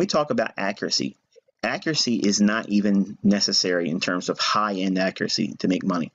When we talk about accuracy, accuracy is not even necessary in terms of high-end accuracy to make money.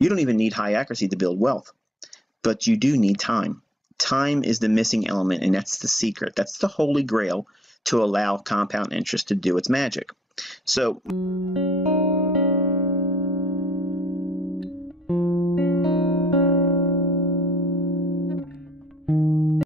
You don't even need high accuracy to build wealth, but you do need time. Time is the missing element, and that's the secret. That's the holy grail to allow compound interest to do its magic. So